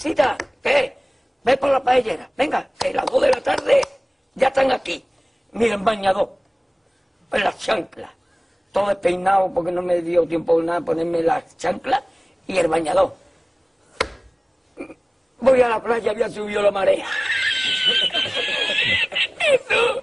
Cita, ¿qué? Ve por la paellera. Venga, que las dos de la tarde ya están aquí. Miren, bañador. En las chanclas. Todo despeinado porque no me dio tiempo nada ponerme las chanclas y el bañador. Voy a la playa, había subido la marea. ¿Y tú?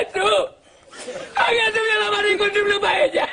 ¿Y tú? Había subido la marea y encontré una paella.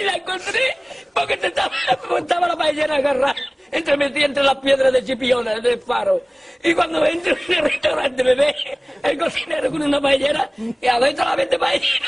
Y la encontré porque te estaba, estaba la paellera agarrada, entre entre las piedras de Chipiona, del faro. Y cuando entro en el restaurante me ve el cocinero con una paellera y adentro la vende paellera.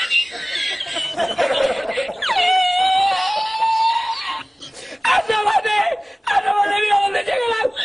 ¡Asómate! ¡Asómate! ¡Mira dónde llega el agua!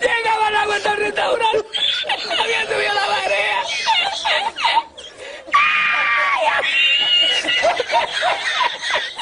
¡Llegaba el agua hasta el restaurante! ¡Había subido la marea!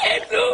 ¡Y tú!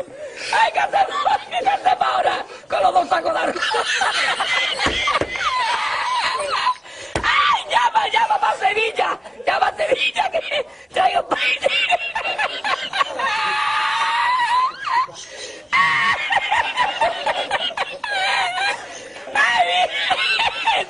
¡Ay, qué hacemos! ¿Qué hacemos ahora? Con los dos sacos de arroz. ¡Ay, llama, llama para Sevilla! ¡Llama a Sevilla que traigo.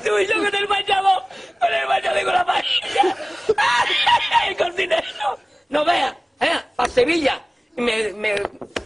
Tú y yo con el bañador, con el bañador y con la paella. ¡Ay, el cocinero! No vea, ¿eh? Para Sevilla. Me, me,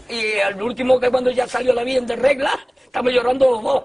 y al último que cuando ya salió la bien de regla, estamos llorando los dos.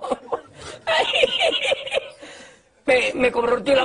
Me, me tío la.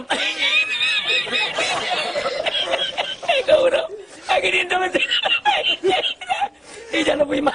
Me cobró a 500 veces. Y ya no fui más.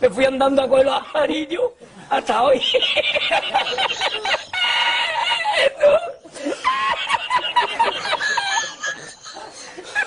Me fui andando a coger los amarillos hasta hoy.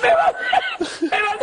Me va, me va,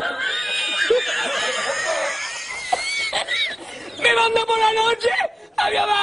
me manda por la noche, había bajado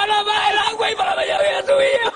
más el agua y por la mañana había subido.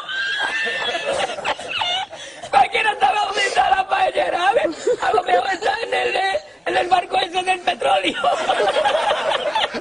Cualquiera sabe dónde está la paellera, a ver, a lo mejor está en el, en el barco ese del petróleo.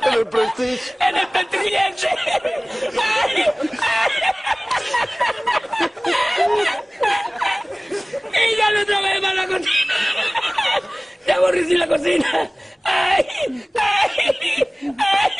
En el Prestige. En el petriense. Y ya no vez para la cocina. Ya aborrecí la cocina. Ay, ay, ay.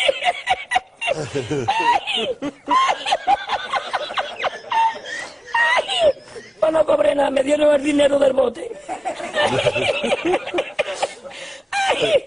Pues no cobré nada, me dieron el dinero del bote.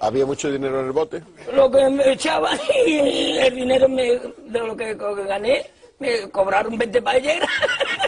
¿Había mucho dinero en el bote? lo que me echaban y el dinero me- de lo que, gané, me cobraron 20 paelleras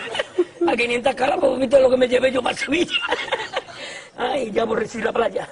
a 500 caras, pues viste lo que me llevé yo para Sevilla. Ay, ya aborrecí la playa.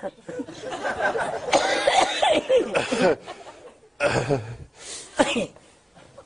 Ay,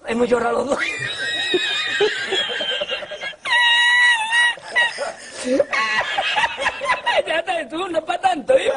hemos llorado los dos. Ya está, tú, no es para tanto, yo.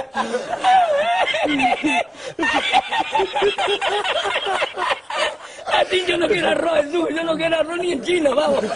A ti yo no quiero arroz ni en China, vamos.